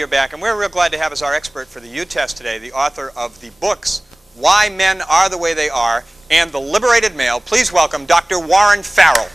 you're back. And we're real glad to have as our expert for the U test today the author of the books, Why Men Are the Way They Are and The Liberated Male. Please welcome Dr. Warren Farrell.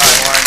Hi, Warren.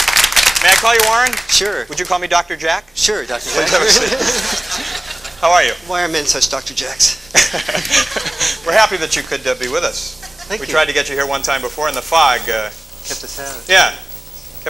May I call you Warren? Sure. Would you call me Dr. Jack? Sure, Dr. Please have a Jacks. seat. How are you? Why are men such Dr. Jacks? We're happy that you could uh, be with us. Thank we you. tried to get you here one time before in the fog. Uh, Kept us out. yeah,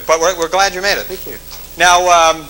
but we're, we're glad you made it. Thank you. Now, um,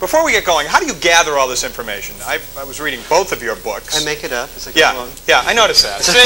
before we get going, how do you gather all this information? I, I was reading both of your books. I make it up as I go yeah, along. yeah, I noticed that. See,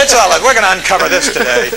it's all right. We're going to uncover this today.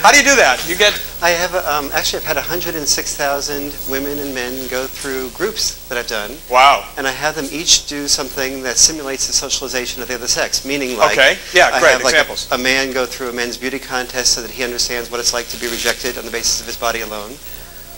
How do you do that? You get I have, um, actually, I've had 106,000 women and men go through groups that I've done, wow. and I have them each do something that simulates the socialization of the other sex, meaning like, Okay, yeah, I great have like examples. A, a man go through a men's beauty contest so that he understands what it's like to be rejected on the basis of his body alone.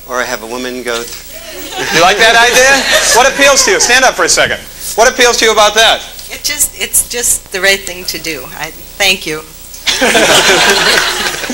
Or I have a woman go th- You like that idea? What appeals to you? Stand up for a second. What appeals to you about that? It just, it's just the right thing to do. I, thank you.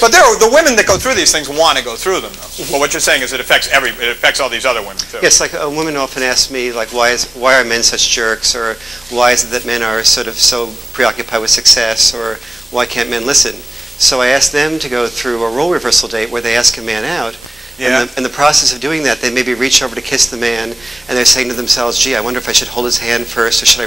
But there, are- the women that go through these things want to go through them, though. Well, what you're saying is it affects every, it affects all these other women too. Yes, like a woman often asks me, like, why is why are men such jerks, or why is it that men are sort of so preoccupied with success, or why can't men listen? So I ask them to go through a role reversal date where they ask a man out. Yeah. And the, in the process of doing that, they maybe reach over to kiss the man, and they're saying to themselves, gee, I wonder if I should hold his hand first, or should I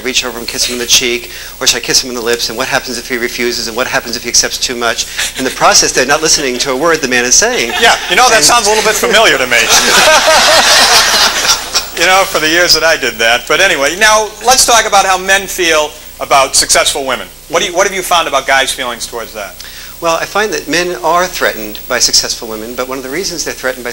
reach over and kiss him in the cheek, or should I kiss him in the lips, and what happens if he refuses, and what happens if he accepts too much? In the process, they're not listening to a word the man is saying. Yeah, you know, that And- sounds a little bit familiar to me. you know, for the years that I did that. But anyway, now let's talk about how men feel about successful women. What, do you, what have you found about guys' feelings towards that? Well, I find that men are threatened by successful women, but one of the reasons they're threatened by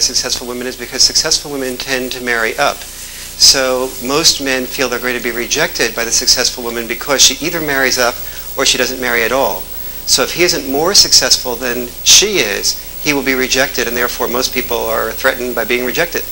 successful women is because successful women tend to marry up. So most men feel they're going to be rejected by the successful woman because she either marries up or she doesn't marry at all. So if he isn't more successful than she is, he will be rejected, and therefore most people are threatened by being rejected.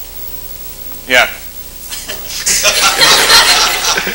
Yeah.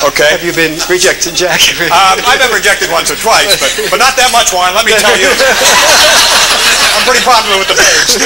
okay. Have you been rejected, Jack? Um, I've been rejected once or twice, but, but not that much, Warren, let me tell you. I'm pretty popular with the babes.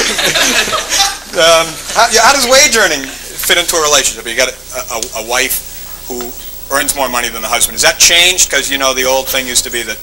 um, how, yeah, how does wage earning fit into a relationship? You got a, a, a wife who earns more money than the husband. Has that changed? Because, you know, the old thing used to be that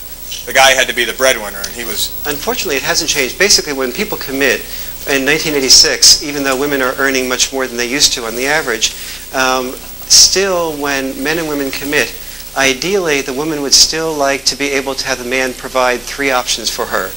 the guy had to be the breadwinner, and he was... Unfortunately, it hasn't changed. Basically, when people commit, in 1986, even though women are earning much more than they used to on the average, um, still when men and women commit, ideally the woman would still like to be able to have the man provide three options for her.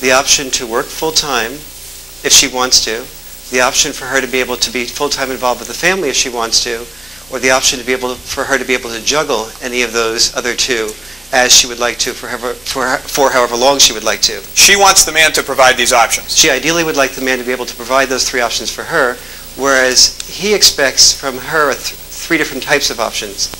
The option to work full-time if she wants to, the option for her to be able to be full-time involved with the family if she wants to, or the option to be able for her to be able to juggle any of those other two as she would like to for, however, for, for however long she would like to. She wants the man to provide these options. She ideally would like the man to be able to provide those three options for her, whereas he expects from her th- three different types of options.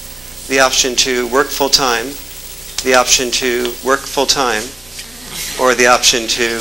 The option to work full-time, the option to work full-time, or the option to...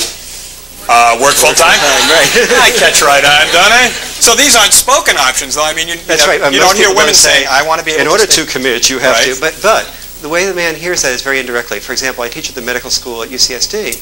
Uh, work full-time? right. I catch right on, don't I? So these aren't spoken options, though. I mean, you, you, That's know, right. Uh, you most don't hear women say, I want to be able In order stay- to commit, you have Right. to. But, but the way the man hears that is very indirectly. For example, I teach at the medical school at UCSD,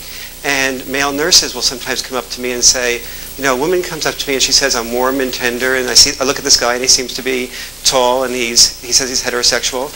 and male nurses will sometimes come up to me and say, you know, a woman comes up to me and she says, I'm warm and tender, and I see, I look at this guy and he seems to be tall, and he's, he says he's heterosexual,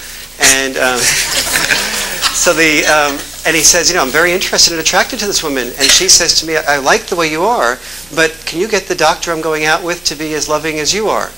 and um, so the, um, and he says, you know, I'm very interested and attracted to this woman, and she says to me, I, I like the way you are, but can you get the doctor I'm going out with to be as loving as you are?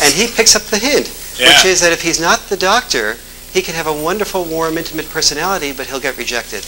And he picks up the hint, Yeah. which is that if he's not the doctor, he can have a wonderful, warm, intimate personality, but he'll get rejected.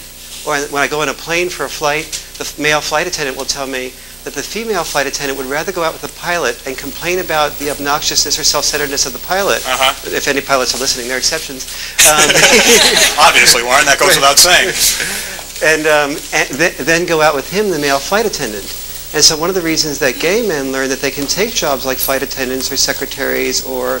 Or when I go on a plane for a flight, the male flight attendant will tell me that the female flight attendant would rather go out with the pilot and complain about the obnoxiousness or self-centeredness of the pilot. Uh-huh. If any pilots are listening, there are exceptions. Um, Obviously, Warren, that goes without saying. and, um, and th- then go out with him, the male flight attendant. And so one of the reasons that gay men learn that they can take jobs like flight attendants or secretaries or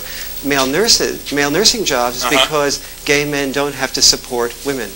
male nurses, male nursing jobs, is Uh-huh. because gay men don't have to support women.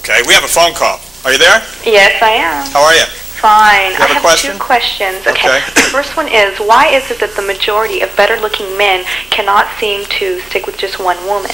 Okay, we have a phone call. Are you there? Yes, I am. How are you? Fine. You have I a have question? two questions. Okay. The first one is, why is it that the majority of better-looking men cannot seem to stick with just one woman?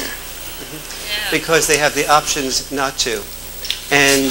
because they have the options not to. And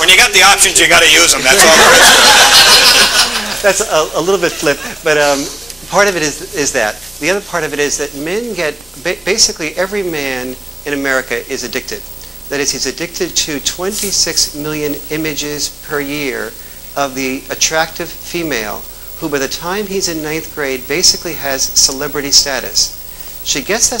When you got the options, you got to use them. That's all that's a, a little bit flip, but um, part of it is, is that. The other part of it is that men get, ba- basically every man in America is addicted. That is, he's addicted to 26 million images per year of the attractive female who by the time he's in ninth grade basically has celebrity status. She gets that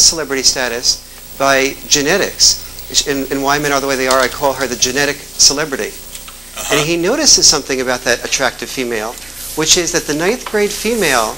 celebrity status by genetics. In, in Why Men Are the Way They Are, I call her the genetic celebrity. Uh-huh. And he notices something about that attractive female, which is that the ninth grade female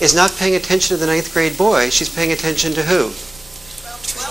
is not paying attention to the ninth grade boy. She's paying attention to who?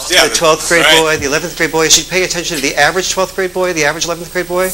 Yeah, the 12th grade right. boy, the 11th grade boy. She's paying attention to the average 12th grade boy, the average 11th grade boy.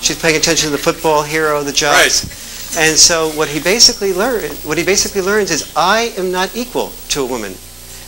She's paying attention to the football hero, the jocks. And so what he basically learned, what he basically learns is I am not equal to a woman.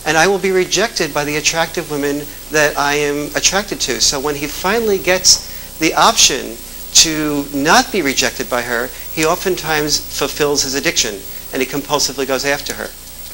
And I will be rejected by the attractive women that I am attracted to. So when he finally gets the option to not be rejected by her, he oftentimes fulfills his addiction and he compulsively goes after her.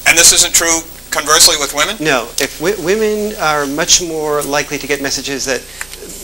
And this isn't true conversely with women? No, if women are much more likely to get messages that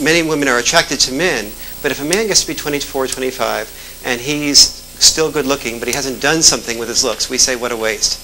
many women are attracted to men, but if a man gets to be 24, 25, and he's still good looking, but he hasn't done something with his looks, we say, what a waste.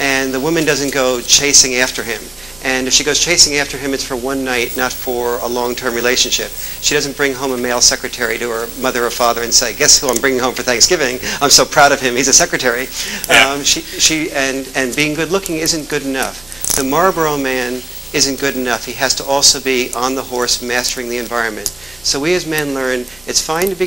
And the woman doesn't go chasing after him. And if she goes chasing after him, it's for one night, not for a long-term relationship. She doesn't bring home a male secretary to her mother or father and say, guess who I'm bringing home for Thanksgiving? I'm so proud of him. He's a secretary. Yeah. Um, she, she, and, and being good looking isn't good enough. The Marlboro man isn't good enough. He has to also be on the horse mastering the environment. So we as men learn it's fine to be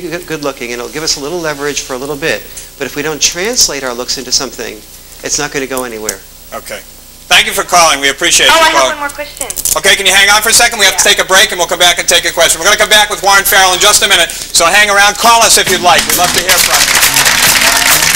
good good looking and it'll give us a little leverage for a little bit. But if we don't translate our looks into something, it's not going to go anywhere. Okay. Thank you for calling. We appreciate Oh, you I have one more question. Okay, can you hang on for a second? We have to take a break and we'll come back and take a question. We're going to come back with Warren Farrell in just a minute. So hang around. Call us if you'd like. We'd love to hear from you.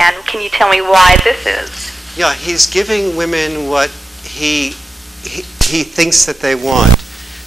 Madam, can you tell me why this is? Yeah, he's giving women what he, he, he thinks that they want.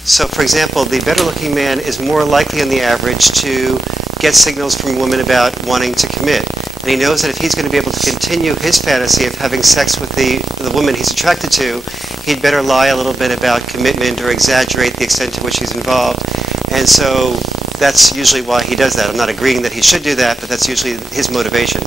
So, for example, the better-looking man is more likely on the average to get signals from women about wanting to commit. And he knows that if he's going to be able to continue his fantasy of having sex with the, the woman he's attracted to, he'd better lie a little bit about commitment or exaggerate the extent to which he's involved. And so that's usually why he does that. I'm not agreeing that he should do that, but that's usually his motivation.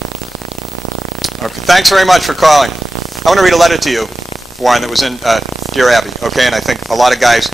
Okay, thanks very much for calling. I want to read a letter to you, Warren, that was in uh, Dear Abby, okay? And I think a lot of guys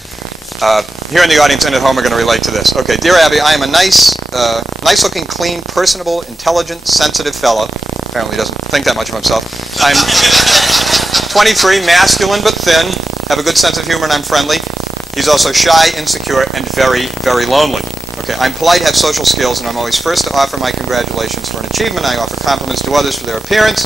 uh, here in the audience and at home are going to relate to this. Okay, Dear Abby, I am a nice, uh, nice-looking, clean, personable, intelligent, sensitive fellow. Apparently he doesn't think that much of himself. I'm 23, masculine but thin, have a good sense of humor, and I'm friendly. He's also shy, insecure, and very, very lonely. Okay, I'm polite, have social skills, and I'm always first to offer my congratulations for an achievement. I offer compliments to others for their appearance.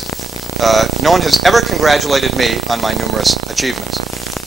Uh, no one has ever congratulated me on my numerous achievements.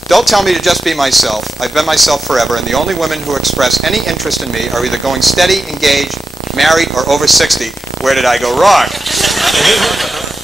Don't tell me to just be myself. I've been myself forever, and the only women who express any interest in me are either going steady, engaged, married, or over 60. Where did I go wrong?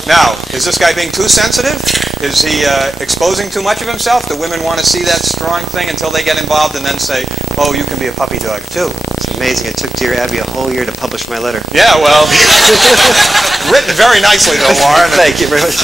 Now, is this guy being too sensitive? Is he uh, exposing too much of himself? Do women want to see that strong thing until they get involved and then say, oh, you can be a puppy dog too? It's amazing. It took Dear Abby a whole year to publish my letter. Yeah, well, written very nicely though, Warren. Thank you very much.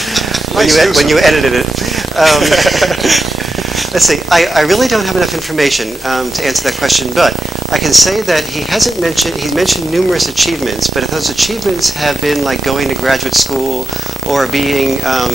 When Nice you, ed- when you edited it. Um, let's see. I, I really don't have enough information um, to answer that question, but I can say that he hasn't mentioned, he's mentioned numerous achievements, but if those achievements have been like going to graduate school or being, um,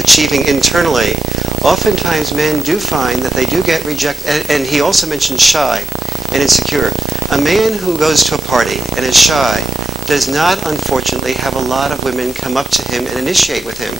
achieving internally, oftentimes men do find that they do get rejected, and, and he also mentioned shy and insecure. A man who goes to a party and is shy does not, unfortunately, have a lot of women come up to him and initiate with him.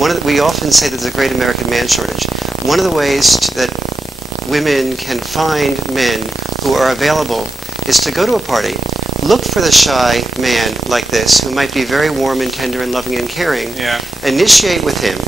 One of the, we often say that there's a great American man shortage. One of the ways to, that women can find men who are available is to go to a party, look for the shy man like this, who might be very warm and tender and loving and caring, Yeah. initiate with him,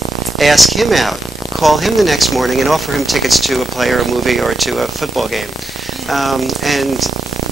ask him out, call him the next morning, and offer him tickets to a play or a movie or to a football game. Um, and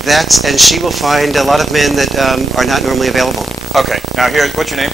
that's and she will find a lot of men that um, are not normally available. Okay, now here, what's your name?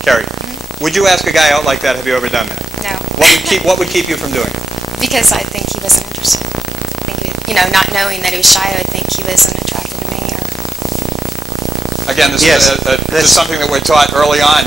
Carrie. Would you ask a guy out like that? Have you ever done that? No, What would keep What would keep you from doing it? because I think he wasn't interested. I think he, you know, not knowing that he was shy, I think he wasn't attracted to me. Or Again, this Yes, is, uh, uh, this is something that we're taught early on.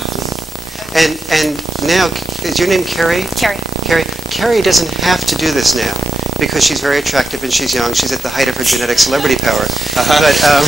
And and now is your name Carrie? Carrie, Carrie, Carrie doesn't have to do this now because she's very attractive and she's young. She's at the height of her genetic celebrity power. But um,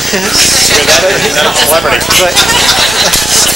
You're that, you're that celebrity. but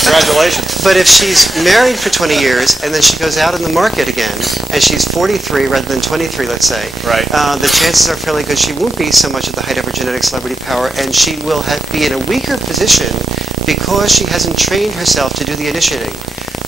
Congratulations. but if she's married for 20 years and then she goes out in the market again and she's 43 rather than 23, let's say, Right. uh, the chances are fairly good she won't be so much at the height of her genetic celebrity power and she will be in a weaker position because she hasn't trained herself to do the initiating.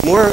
More,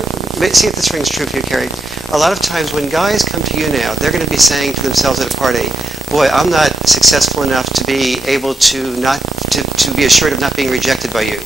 see if this rings true for you, Carrie. A lot of times when guys come to you now, they're going to be saying to themselves at a party, boy, I'm not successful enough to be able to not, to, to be assured of not being rejected by you.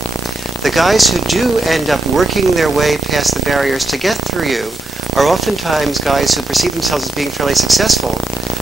The guys who do end up working their way past the barriers to get through you are oftentimes guys who perceive themselves as being fairly successful,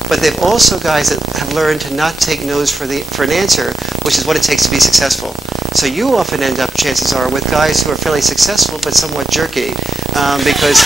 but they've also guys that have learned to not take no's for the for an answer, which is what it takes to be successful. So you often end up, chances are, with guys who are fairly successful but somewhat jerky, um, because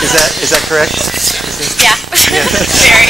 is that is that correct? yeah, very.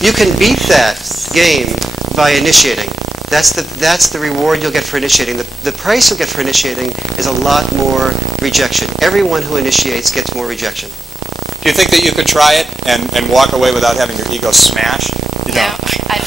You can beat that game by initiating. That's the that's the reward you'll get for initiating. The, the price you'll get for initiating is a lot more rejection. Everyone who initiates gets more rejection. Do you think that you could try it and, and walk away without having your ego smashed? You No, don't? I,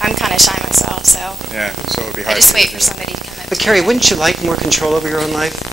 I'm kind of shy myself, so Yeah, so it would be hard. I just wait for somebody to come up. But to Carrie, wouldn't you like more control over your own life?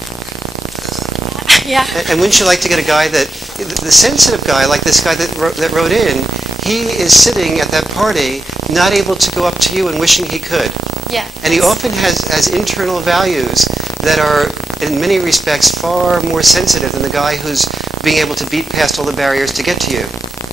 Yeah, And, and wouldn't you like to get a guy that the sensitive guy, like this guy that wrote, that wrote in, he is sitting at that party, not able to go up to you and wishing he could. yeah. And he often has, has internal values that are, in many respects, far more sensitive than the guy who's being able to beat past all the barriers to get to you.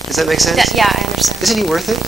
Does that make sense? Yeah, yeah, I understand. Isn't he worth it?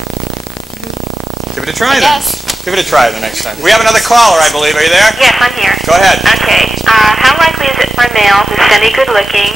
Give it a try I then. guess. Give it a try the next time. We have another caller, I believe. Are you there? Yes, I'm here. Go ahead. Okay. Uh, how likely is it for a male who's semi-good looking,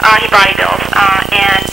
uh, he bodybuilds, uh, and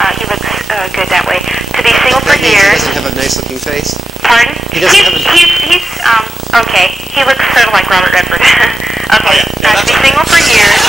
uh, he looks uh, good that way, to be single for That means he doesn't have a nice looking face. Pardon? He doesn't he's, have a- he's, he's, um, okay. He looks sort of like Robert Redford. okay. yeah. Yeah, uh, to be that's single for years.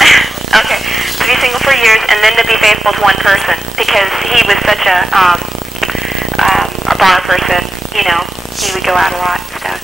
okay. To be single for years and then to be faithful to one person because he was such a, um, um, a bar person, you know, he would go out a lot and stuff.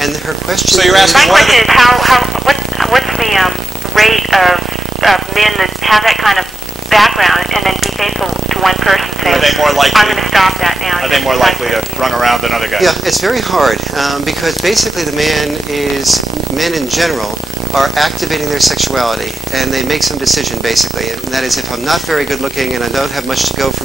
And her question So you're asking- My One question is how, how, what, what's the, um, rate of, of men that have that kind of background and then be faithful to one person, say, Are they more likely- I'm gonna stop that now. Are they more likely to run around than other guys? Yeah, it's very hard um, because basically the man is, men in general are activating their sexuality and they make some decision basically. And that is if I'm not very good looking and I don't have much to go for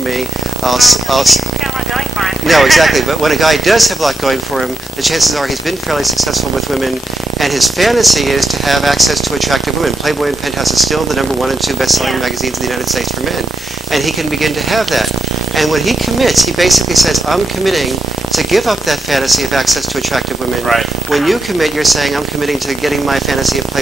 me, I'll, s- I'll, s- He's got a lot going for him. No, exactly. But when a guy does have a lot going for him, the chances are he's been fairly successful with women, and his fantasy is to have access to attractive women. Playboy and Penthouse is still the number one and two best-selling Yeah. magazines in the United States for men, and he can begin to have that. And when he commits, he basically says, "I'm committing to give up that fantasy of access to attractive women." Right. When you commit, you're saying, "I'm committing to getting my fantasy of play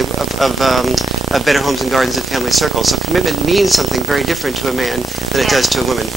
of, of, um, of better homes and gardens and family circles." So commitment means something very different to a man than it Yeah. does to a woman.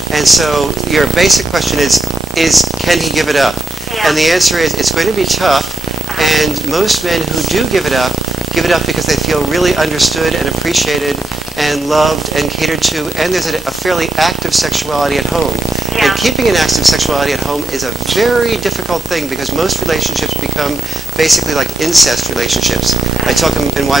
And so your basic question is, is can he give it up? Yeah. And the answer is it's going to be tough. And most men who do give it up, give it up because they feel really understood and appreciated and loved and catered to, and there's a, a fairly active sexuality at home. Yeah. And keeping an active sexuality at home is a very difficult thing because most relationships become basically like incest relationships. I talk in, in Why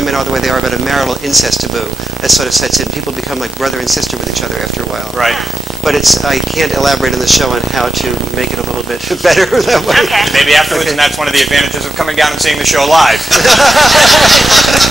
Men Are the Way They Are about a marital incest taboo that sort of sets in. People become like brother and sister with each other after a while. Right. But it's I can't elaborate on the show on how to make it a little bit better that way. Okay. Maybe afterwards, and that's one of the advantages of coming down and seeing the show live.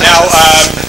now, um, the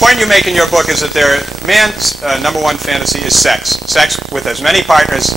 point you make in your book is that their man's uh, number one fantasy is sex. Sex with as many partners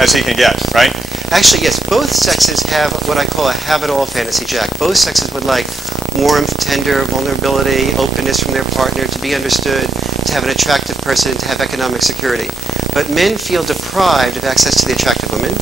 as he can get, right? Actually, yes, both sexes have what I call a have-it-all fantasy, Jack. Both sexes would like warmth, tender, vulnerability, openness from their partner, to be understood, to have an attractive person, to have economic security. But men feel deprived of access to the attractive women,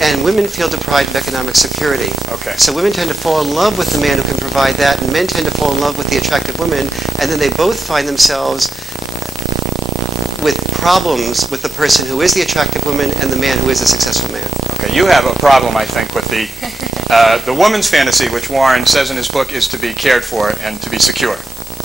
and women feel deprived of economic security. Okay. So women tend to fall in love with the man who can provide that, and men tend to fall in love with the attractive woman, and then they both find themselves with problems with the person who is the attractive woman and the man who is a successful man. Okay, you have a problem, I think, with the uh, the woman's fantasy, which Warren says in his book is to be cared for and to be secure.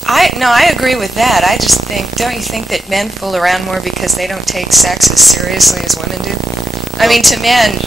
I no, I agree with that. I just think, don't you think that men fool around more because they don't take sex as seriously as women do? I mean, to men,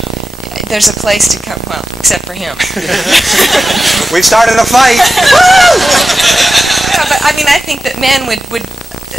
there's a place to come. Well, except for him. We've started a fight. Yeah, but I mean, I think that men would would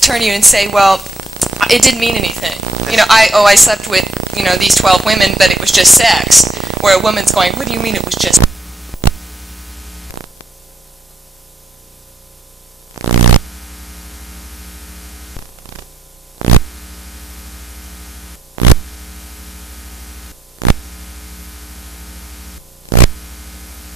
turn to you and say, well, it didn't mean anything. You know, I oh, I slept with you know these 12 women, but it was just sex. Where a woman's going, what do you mean it was just?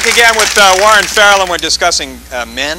Back again with uh, Warren Farrell, and we're discussing uh, men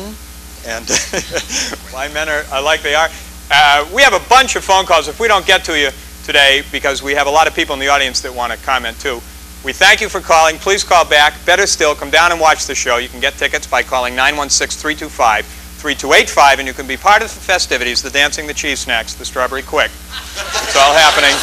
and why men are, are like they are. Uh, we have a bunch of phone calls. If we don't get to you today, because we have a lot of people in the audience that want to comment too, we thank you for calling. Please call back. Better still, come down and watch the show. You can get tickets by calling 916-325-3285, and you can be part of the festivities, the dancing, the cheese snacks, the strawberry Quik. It's all happening.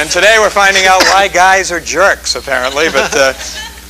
And today we're finding out why guys are jerks, apparently. But uh,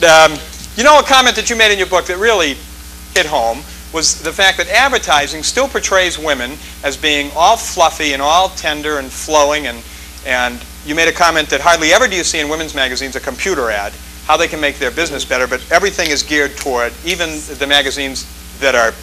um, you know, a comment that you made in your book that really hit home was the fact that advertising still portrays women as being all fluffy and all tender and flowing. And, and you made a comment that hardly ever do you see in women's magazines a computer ad, how they can make their business better, but everything is geared toward, even the magazines that are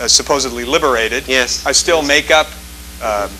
uh, supposedly liberated, Yes. are still makeup, um,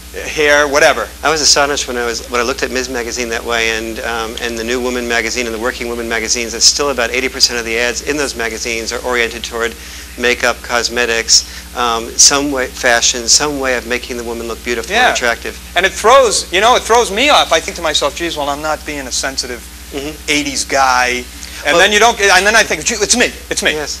hair, whatever. I was astonished when I was when I looked at Ms. Magazine that way, and um, and the New Woman magazine and the Working Woman magazines. That still about 80% of the ads in those magazines are oriented toward makeup, cosmetics, um, some way fashion, some way of making the woman look beautiful Yeah. and attractive. And it throws, you know, it throws me off. I think to myself, geez, well, I'm not being a sensitive Mhm. 80s guy. And Well- then you don't, and then I think, it's me, it's me. Yes.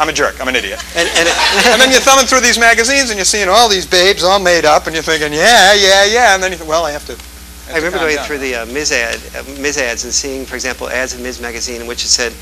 I'm a jerk, I'm an idiot. And, and, and then you're thumbing through these magazines and you're seeing all these babes all made up and you're thinking, yeah, yeah, yeah. And then you think, well, I have to. have I remember going down. through the uh, Ms. ad, uh, Ms. ads and seeing, for example, ads in Ms. Magazine in which it said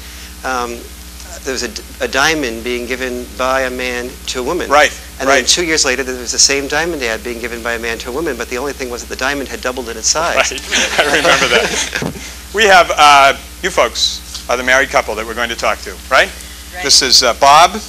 um, there was a diamond being given by a man to a woman. Right, And right. then two years later, there was the same diamond ad being given by a man to a woman, but the only thing was that the diamond had doubled in its size. Right. I remember that. we have, uh, you folks are the married couple that we're going to talk to, right? This is uh, Bob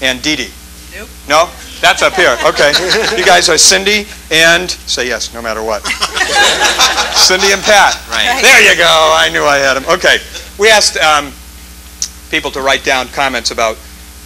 and Dee Dee. Nope. No? That's up here. Okay. You guys are Cindy and, say yes, no matter what. Cindy and Pat. Right. There you go. I knew I had them. Okay. We asked um, people to write down comments about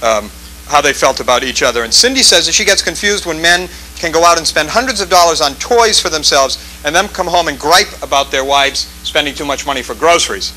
um, how they felt about each other. And Cindy says that she gets confused when men can go out and spend hundreds of dollars on toys for themselves and then come home and gripe about their wives spending too much money for groceries.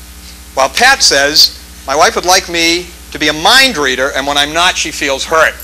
While Pat says, my wife would like me to be a mind reader, and when I'm not, she feels hurt.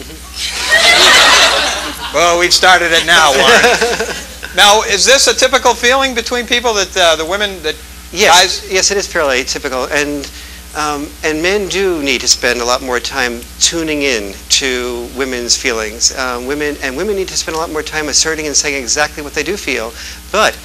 well, we've started it now, Warren. Now, is this a typical feeling between people that uh, the women that Yes, yes, it is fairly typical, and um, and men do need to spend a lot more time tuning in to women's feelings. Um, women and women need to spend a lot more time asserting and saying exactly what they do feel. But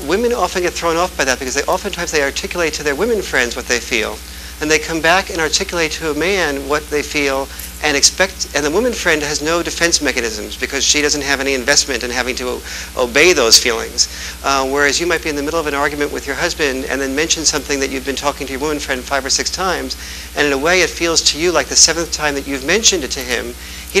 women often get thrown off by that because they oftentimes they articulate to their women friends what they feel, and they come back and articulate to a man what they feel and expect and the woman friend has no defense mechanisms because she doesn't have any investment in having to obey those feelings. Uh, whereas you might be in the middle of an argument with your husband and then mention something that you've been talking to your woman friend five or six times and in a way it feels to you like the seventh time that you've mentioned it to him he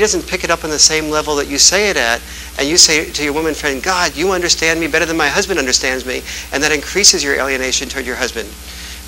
doesn't pick it up on the same level that you say it at and you say to your woman friend god you understand me better than my husband understands me and that increases your alienation toward your husband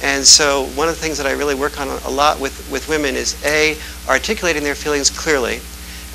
and so one of the things that I really work on a lot with, with women is A, articulating their feelings clearly,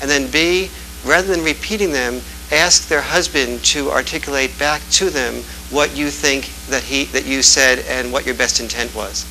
and then B, rather than repeating them, ask their husband to articulate back to them what you think that he that you said and what your best intent was.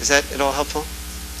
Is that at all helpful?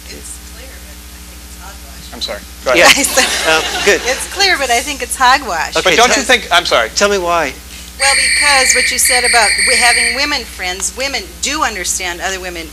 It's clear, but I think it's hogwash. I'm sorry. Go ahead. Yeah. Uh, good. It's clear, but I think it's hogwash. Okay, But don't you think? I'm sorry. Tell me why. Well, because what you said about having women friends, women do understand other women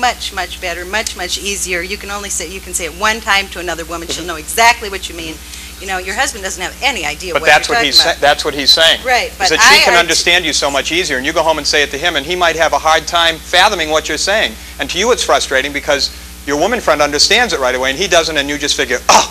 much, much better, much, much easier. You can only say, you can say it one time to another woman, Mm-hmm. she'll know exactly what you mean. You know, your husband doesn't have any idea But what you're that's what talking he's sa- about. that's what he's saying. Right, Is but that she I can art- understand you so much easier, and you go home and say it to him, and he might have a hard time fathoming what you're saying. And to you, it's frustrating because your woman friend understands it right away, and he doesn't, and you just figure, oh,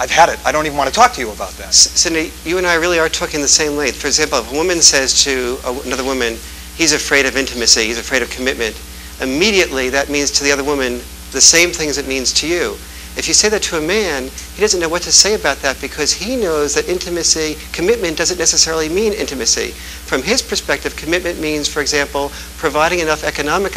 I've had it. I don't even want to talk to you about that. Cindy, you and I really are talking the same length. For example, if a woman says to another woman, he's afraid of intimacy, he's afraid of commitment, immediately that means to the other woman the same things it means to you. If you say that to a man, he doesn't know what to say about that because he knows that intimacy, commitment doesn't necessarily mean intimacy. From his perspective, commitment means, for example, providing enough economic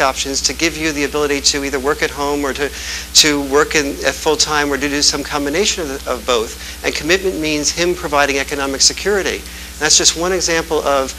options to give you the ability to either work at home or to, to work in, at full time or to do some combination of, the, of both. And commitment means him providing economic security. And that's just one example of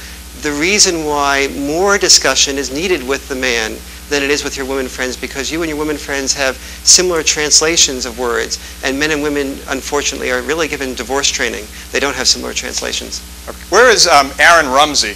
the reason why more discussion is needed with the man than it is with your women friends because you and your women friends have similar translations of words and men and women unfortunately are really given divorce training they don't have similar translations Okay. Where is um, Aaron Rumsey?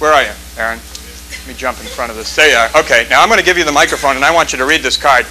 Where are you, Aaron? Let me jump in front of this. There you are. Okay, now I'm going to give you the microphone, and I want you to read this card,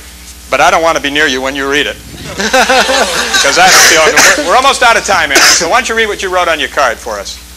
but I don't want to be near you when you read it. because I feel we're, we're almost out of time, Aaron. So why don't you read what you wrote on your card for us?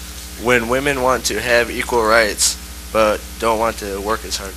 when women want to have equal rights but don't want to work as hard.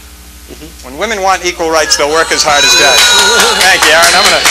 When women want equal rights, they'll work as hard as guys. Thank you, Aaron. I'm gonna.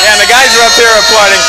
Yeah, and the guys are up here applauding.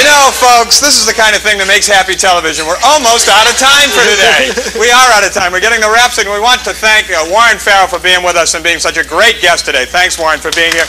You know, folks, this is the kind of thing that makes happy television. We're almost out of time for today. We are out of time. We're getting the wrap signal. We want to thank uh, Warren Farrell for being with us and being such a great guest today. Thanks, Warren, for being here.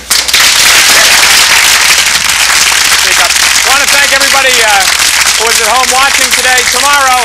I want to thank everybody uh, who was at home watching today. Tomorrow,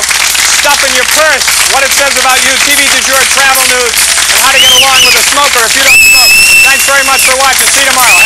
stuff in your purse, what it says about you, TV du jour, travel news, and how to get along with a smoker if you don't smoke. Thanks very much for watching. See you tomorrow.